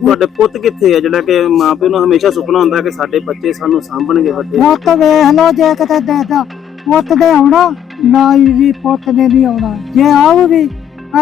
ਤੁਹਾਡੇ ਪੁੱਤ ਕਿੱਥੇ ਆ? ਜਿਹੜਾ ਕਿ ਮਾਪਿਓ ਨੂੰ ਹਮੇਸ਼ਾ ਸੁਪਨਾ ਹੁੰਦਾ ਕਿ ਸਾਡੇ ਬੱਚੇ ਸਾਨੂੰ ਸਾਂਭਣਗੇ ਵੱਡੇ ਪੁੱਤ ਵੇਖ ਲੋ ਜੇ ਕਿਤੇ ਦੇਦਾ ਪੁੱਤ ਦੇ ਆਉਣਾ ਨਾ ਹੀ ਵੀ ਪੁੱਤ ਨੇ ਨਹੀਂ ਆਉਣਾ। ਜੇ ਆਉ ਵੀ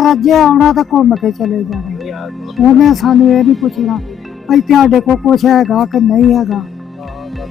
ਰੱਜੇ ਆਉਣਾ ਤਾਂ ਘੁੰਮ ਕੇ ਚਲੇ ਜਾਣੇ। ਉਹਨੇ ਸਾਨੂੰ ਇਹ ਨਹੀਂ ਪੁੱਛਣਾ ਭਈ ਤੁਹਾਡੇ ਕੋਲ ਕੁਛ ਹੈਗਾ ਕਿ ਨਹੀਂ ਹੈਗਾ।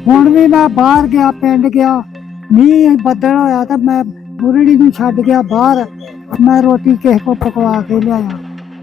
ਹੁਣ ਵੀ ਮੈਂ ਬਾਹਰ ਗਿਆ ਪਿੰਡ ਗਿਆ ਮੀਂਹ ਬੱਦਲ ਹੋਇਆ ਤਾਂ ਮੈਂ ਬੁਰੜੀ ਨੂੰ ਛੱਡ ਗਿਆ ਬਾਹਰ। ਮੈਂ ਰੋਟੀ ਕਿਸੇ ਕੋ ਪਕਵਾ ਕੇ ਲਿਆਇਆ।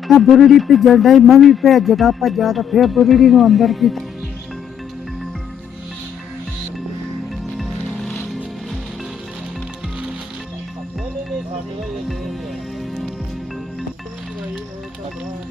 ਤਾਂ ਬੁਰੜੀ ਭਿੱਜਣ ਡਈ ਮੈਂ ਵੀ ਭੇਜਦਾ ਭੱਜਾ ਤਾਂ ਫਿਰ ਬੁਰੜੀ ਨੂੰ ਅੰਦਰ ਕੀਤਾ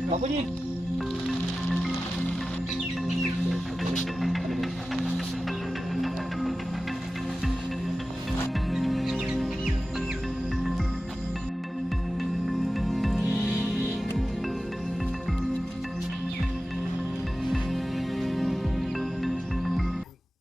ਬਾਪੂ ਜੀ।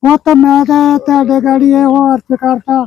ਉਹ ਤਾਂ ਮੈਂ ਤਾਂ ਤੁਹਾਡੇ ਗਾੜੀ ਇਹ ਉਹ ਅਰਜ਼ ਕਰਦਾ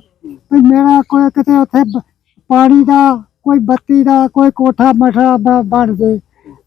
ਵੀ ਮੇਰਾ ਕੋਈ ਕਿਤੇ ਉੱਥੇ ਬ- ਪਾਣੀ ਦਾ, ਕੋਈ ਬੱਤੀ ਦਾ, ਕੋਈ ਕੋਠਾ ਮਠਾ ਬ- ਬਣ ਜੇ।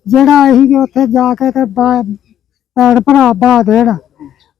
ਜਿਹੜਾ ਅਸੀਂ ਉੱਥੇ ਜਾ ਕੇ ਤੇ ਬਾ- ਭੈਣ ਭਰਾ ਬਾ ਦੇਣ,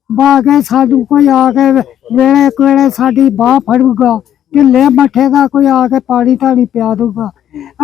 ਬਾ ਕੇ ਸਾਨੂੰ ਕੋਈ ਆ ਕੇ ਵੇਲੇ ਕੋਲੇ ਸਾਡੀ ਬਾਹ ਫੜੂਗਾ ਢਿੱਲੇ ਮੱਠੇ ਦਾ ਕੋਈ ਆ ਕੇ ਪਾਣੀ ਧਾਣੀ ਪਿਆ ਦੂਗਾ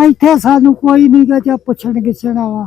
ਇੱਥੇ ਸਾਨੂੰ ਕੋਈ ਨਹੀਂ ਗਾ ਜੇ ਪੁੱਛਣ ਗਿੱਛਣ ਵਾ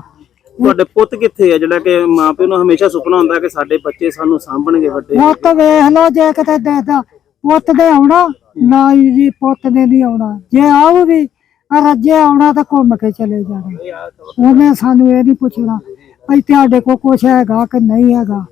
ਤੁਹਾਡੇ ਪੁੱਤ ਕਿੱਥੇ ਆ? ਜਿਹੜਾ ਕਿ ਮਾਪਿਓ ਨੂੰ ਹਮੇਸ਼ਾ ਸੁਪਨਾ ਹੁੰਦਾ ਕਿ ਸਾਡੇ ਬੱਚੇ ਸਾਨੂੰ ਸਾਂਭਣਗੇ ਵੱਡੇ। ਪੁੱਤ ਵੇਖ ਲੋ ਜੇ ਕਿਤੇ ਦੇਦਾ ਪੁੱਤ ਦੇ ਆਉਣਾ, ਨਾ ਹੀ ਪੁੱਤ ਨੇ ਨਹੀਂ ਆਉਣਾ। ਜੇ ਆਉ ਵੀ ਰੱਜੇ ਆਉਣਾ ਤਾਂ ਘੁੰਮ ਕੇ ਚਲੇ ਜਾਣੇ। ਉਹਨੇ ਸਾਨੂੰ ਇਹ ਨਹੀਂ ਪੁੱਛਣਾ ਭਈ ਤੁਹਾਡੇ ਕੋਲ ਕੁਛ ਹੈਗਾ ਕਿ ਨਹੀਂ ਹੈਗਾ।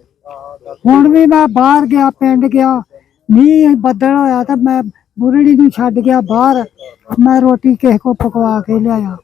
ਹੁਣ ਵੀ ਮੈਂ ਬਾਹਰ ਗਿਆ, ਪਿੰਡ ਗਿਆ, ਮੀਂਹ ਬੱਦਲ ਹੋਇਆ ਤਾਂ ਮੈਂ ਬੁਰੜੀ ਨੂੰ ਛੱਡ ਗਿਆ ਬਾਹਰ। ਮੈਂ ਰੋਟੀ ਕਿਸੇ ਕੋ ਪਕਵਾ ਕੇ ਲਿਆਇਆ।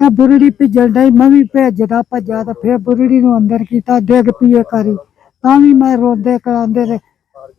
ਤਾਂ ਬੁਰੜੀ ਭਿੱਜਣ ਡਈ ਮੈਂ ਵੀ ਭੇਜਦਾ ਭੱਜਾ ਤਾਂ ਫਿਰ ਬੁਰੜੀ ਨੂੰ ਅੰਦਰ ਕੀਤਾ ਡਿੱਗ ਪੀਏ ਕਰੀ ਤਾਂ ਵੀ ਮੈਂ ਰੋਂਦੇ ਕਰਾਂਦੇ ਤੇ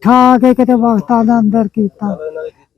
ਠਾ ਕੇ ਕਿਤੇ ਵਕਤਾਂ ਦਾ ਅੰਦਰ ਕੀਤਾ।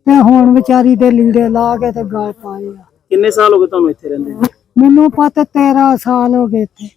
ਤੇ ਹੁਣ ਵਿਚਾਰੀ ਦੇ ਲੀੜੇ ਲਾ ਕੇ ਤੇ ਗਾਲ ਪਾਏ ਆ। ਕਿੰਨੇ ਸਾਲ ਹੋ ਗਏ ਤੁਹਾਨੂੰ ਇੱਥੇ ਰਹਿੰਦੇ ਨੂੰ? ਮੈਨੂੰ ਪਤਾ 13 ਸਾਲ ਹੋ ਗਏ ਇੱਥੇ।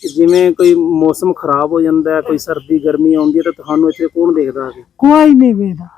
ਕਿ ਜਿਵੇਂ ਕੋਈ ਮੌਸਮ ਖਰਾਬ ਹੋ ਜਾਂਦਾ ਹੈ ਕੋਈ ਸਰਦੀ ਗਰਮੀ ਆਉਂਦੀ ਹੈ ਤਾਂ ਤੁਹਾਨੂੰ ਇੱਥੇ ਕੌਣ ਦੇਖਦਾ ਕੇ? ਕੋਈ ਨਹੀਂ ਵੇਦਾ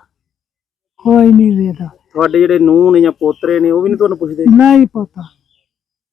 ਕੋਈ ਨਹੀਂ ਵੇਦਾ ਤੁਹਾਡੇ ਜਿਹੜੇ ਨੂੰਹ ਨੇ ਜਾਂ ਪੋਤਰੇ ਨੇ ਉਹ ਵੀ ਨਹੀਂ ਤੁਹਾਨੂੰ ਪੁੱਛਦੇ? ਨਹੀਂ ਪਤਾ।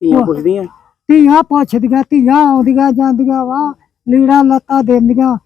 ਧੀਆਂ ਪੁੱਛਦੀਆਂ। ਧੀਆਂ ਪੁੱਛਦੀਆਂ ਧੀਆਂ ਆਉਂਦੀਆਂ ਜਾਂਦੀਆਂ ਵਾ ਲੀੜਾ ਲੱਤਾ ਦਿੰਦੀਆਂ।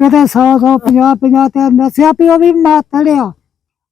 ਕਿਤੇ 100 100 50 50 ਤੇ ਨਸਿਆ ਵੀ ਉਹ ਵੀ ਮਾਤੜਿਆ।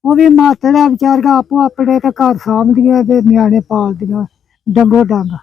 ਉਹ ਵੀ ਮਾਤੜਿਆ ਵਿਚਾਰੀਆਂ ਆਪੋ ਆਪਣੇ ਤੇ ਘਰ ਸਾਂਭਦੀਆਂ ਤੇ ਨਿਆਣੇ ਪਾਲਦੀਆਂ। ਡੰਗੋ ਡੰਗ।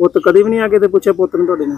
ਉਹ ਤਾਂ ਕਦੇ ਵੀ ਨਹੀਂ ਆ ਕੇ ਤੇ ਪੁੱਛਿਆ ਪੁੱਤ ਨੂੰ ਤੁਹਾਡੇ ਨੇ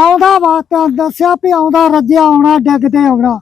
ਆਉਂਦਾ ਵਾ ਤਾਂ ਦੱਸਿਆ ਵੀ ਆਉਂਦਾ ਰੱਜਿਆ ਆਉਣਾ ਡਿੱਗਦੇ ਆਉਣਾ।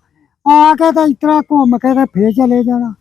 ਆ ਕੇ ਤਾਂ ਇਸ ਤਰ੍ਹਾਂ ਘੁੰਮ ਕੇ ਤੇ ਫੇਰ ਚਲੇ ਜਾਣਾ।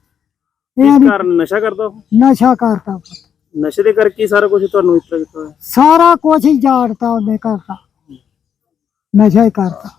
ਇਹ ਕਾਰਨ ਨਸ਼ਾ ਕਰਦਾ? ਨਸ਼ਾ ਕਰਦਾ। ਨਸ਼ੇ ਦੇ ਕਰਕੇ ਹੀ ਸਾਰਾ ਕੁਝ ਤੁਹਾਨੂੰ ਇਸ ਤਰ੍ਹਾਂ ਕੀਤਾ ਹੋਇਆ। ਸਾਰਾ ਕੁਝ ਹੀ ਜਾਣਦਾ ਉਹਨੇ ਕਰਦਾ ਨਸ਼ਾ ਹੀ ਕਰਦਾ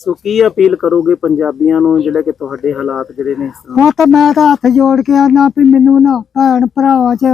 ਸੋ ਕੀ ਅਪੀਲ ਕਰੋਗੇ ਪੰਜਾਬੀਆਂ ਨੂੰ ਜਿਹੜੇ ਕਿ ਤੁਹਾਡੇ ਹਾਲਾਤ ਜਿਹੜੇ ਨੇ ਇਸ ਤਰ੍ਹਾਂ? ਉਹ ਤਾਂ ਮੈਂ ਤਾਂ ਹੱਥ ਜੋੜ ਕੇ ਆਨਾ ਵੀ ਮੈਨੂੰ ਨਾ ਭੈਣ ਭਰਾਵਾਂ 'ਚ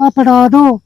ਆਪੜਾ ਦੋ।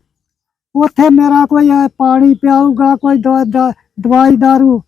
ਉੱਥੇ ਮੇਰਾ ਕੋਈ ਪਾਣੀ ਪਿਆਊਗਾ ਕੋਈ ਦਵਾਈ ਦਾਰੂ।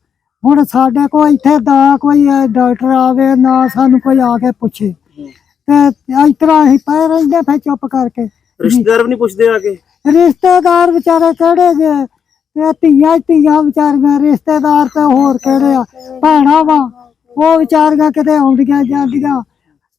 ਹੁਣ ਸਾਡੇ ਕੋਲ ਇੱਥੇ ਦਾ ਕੋਈ ਡਾਕਟਰ ਆਵੇ ਨਾ ਸਾਨੂੰ ਕੋਈ ਆ ਕੇ ਪੁੱਛੇ। ਤੇ ਇਸ ਤਰ੍ਹਾਂ ਅਸੀਂ ਪਏ ਰਹਿੰਦੇ ਫਿਰ ਚੁੱਪ ਕਰਕੇ। ਰਿਸ਼ਤੇਦਾਰ ਵੀ ਨਹੀਂ ਪੁੱਛਦੇ ਆ ਕੇ? ਰਿਸ਼ਤੇਦਾਰ ਵਿਚਾਰੇ ਕਿਹੜੇ ਜੇ? ਤੇ ਧੀਆਂ ਹੀ ਧੀਆਂ ਵਿਚਾਰੀਆਂ ਰਿਸ਼ਤੇਦਾਰ ਤੇ ਹੋਰ ਕਿਹੜੇ ਆ? ਭੈਣਾਂ ਵਾ ਉਹ ਵਿਚਾਰੀਆਂ ਕਿਤੇ ਆਉਂਦੀਆਂ ਜਾਂਦੀਆਂ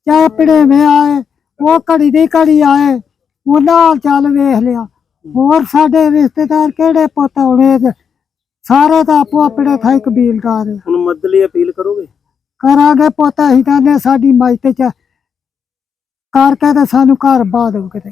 ਚਾਹੇ ਪੜੇਵੇਂ ਆਏ ਉਹ ਘੜੀ ਦੀ ਘੜੀ ਆਏ ਉਹਨਾਂ ਹਾਲ ਚਾਲ ਵੇਖ ਲਿਆ। ਹੋਰ ਸਾਡੇ ਰਿਸ਼ਤੇਦਾਰ ਕਿਹੜੇ ਪੁੱਤ ਆਉਣੇ ਤੇ ਸਾਰੇ ਤਾਂ ਆਪੋ ਆਪਣੇ ਥਾਈ ਕਬੀਲਦਾਰ। ਹੁਣ ਮਦਦ ਲਈ ਅਪੀਲ ਕਰੋਗੇ? ਕਰਾਂਗੇ ਪੁੱਤ ਅਸੀਂ ਤਾਂ ਨੇ ਸਾਡੀ ਮਾਈਤ ਚ ਕਰਕੇ ਤੇ ਸਾਨੂੰ ਘਰ ਬਾਦ ਕਿਤੇ।